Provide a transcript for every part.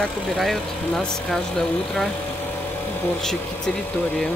так убирают у нас каждое утро уборщики территорию.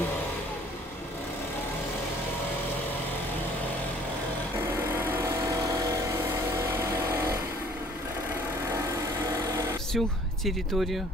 Всю территорию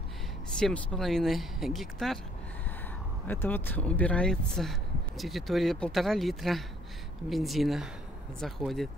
семь с половиной гектар. Это вот убирается территория полтора литра бензина заходит.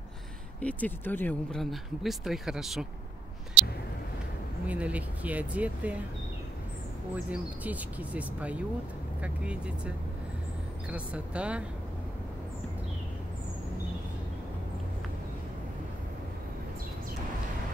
И территория убрана. Быстро и хорошо. Мы налегке одетые. Ходим. Птички здесь поют, как видите. Красота.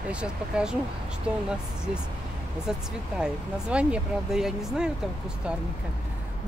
Я сейчас покажу, что у нас здесь зацветает. Название, правда, я не знаю этого кустарника.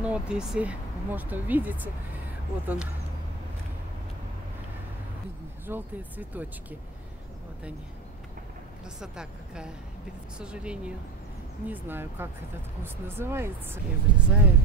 Но вот если, может, увидите, вот он. Желтые цветочки. Вот они. Красота какая. К сожалению, не знаю, как этот куст называется. И врезает.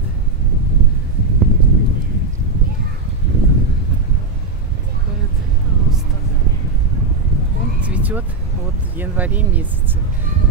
Он цветет вот в январе месяце.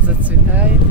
Зацветает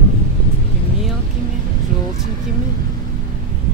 мелкими, желтенькими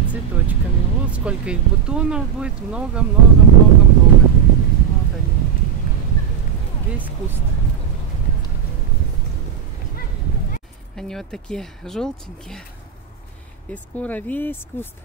цветочками. Вот сколько их бутонов будет. Много, много, много, много. Вот они. Весь куст. Они вот такие желтенькие. И скоро весь куст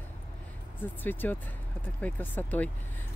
зацветет вот такой красотой.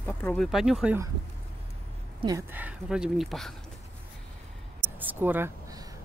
Попробую, понюхаю. Нет, вроде бы не пахнут. Скоро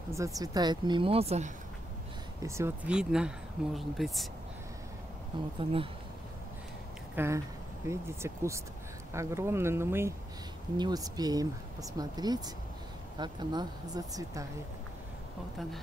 зацветает мимоза. Если вот видно, может быть, вот она какая. Видите, куст огромный, но мы не успеем посмотреть, как она зацветает. Вот она.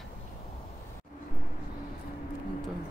Вот он.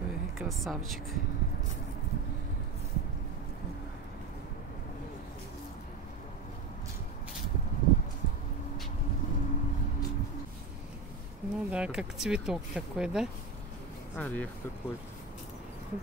Такой красавчик. Ну да, как цветок такой, да? Орех такой.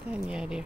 Да не орех.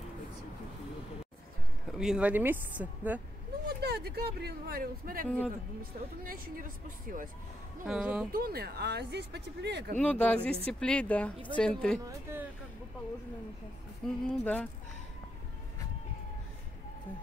В январе месяце, да? Ну вот да, декабрь, январь, смотря Ну где да. как бы. Вот у меня еще не распустилось. Ну, А. уже бутоны, а здесь потеплее как Ну да, здесь теплее, да, И в центре. оно- это как бы положено ему сейчас. Ну да.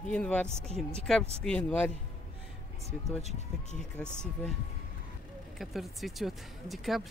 Январский, декабрьский январь. Цветочки такие красивые. Который цветет декабрь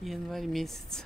и январь месяц.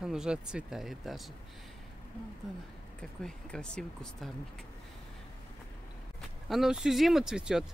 Он уже отцветает даже. Вот он, какой красивый кустарник. Оно всю зиму цветет.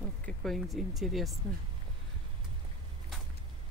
Вот какой ин- интересный.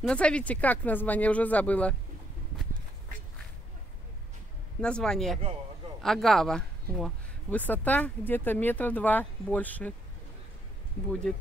Назовите, как название, уже забыла. Название. Агава. Во. Высота где-то метра два больше будет.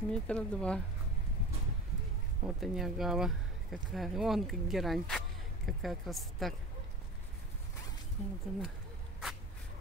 Метра два. Вот они агава. Какая. Вон как герань. Какая красота. Вот она.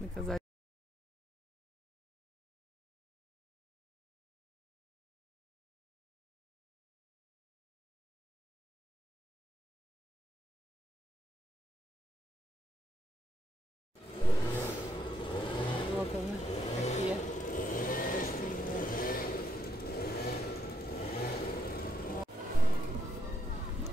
Наказать. Вот она, какие красивые.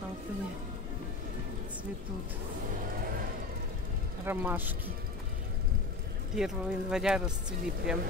Вот они цветут. Ромашки. 1 января расцвели прям.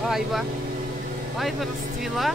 Айва. Айва. Расцвела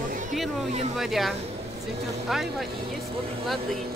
вот 1 января. Цветет айва и есть вот плоды.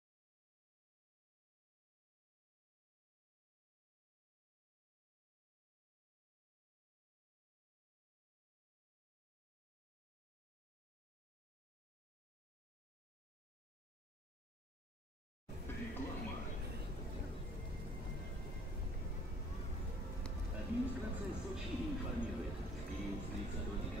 Чили планирует. И прикорольника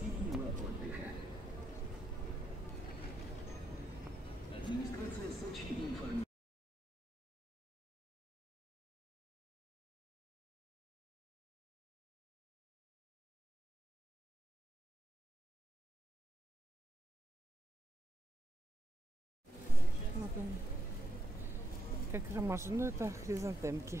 Как ромаши. Ну, это хризантемки,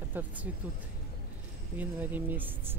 которые цветут в январе месяце.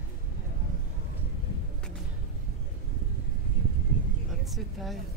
Отцветают.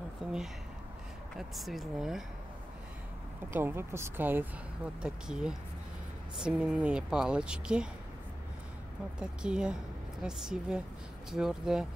Вот они отцвела. Потом выпускает вот такие семенные палочки. Вот такие красивые, твердые.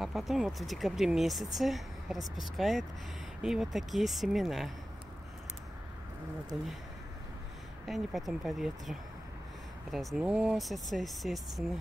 А потом вот в декабре месяце распускает и вот такие семена. Вот они. И они потом по ветру разносятся, естественно.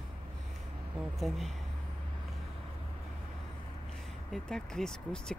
Вот они. И так весь кустик.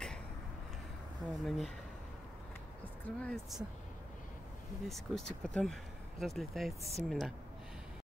Вон они. Открывается. Весь кустик потом разлетается семена.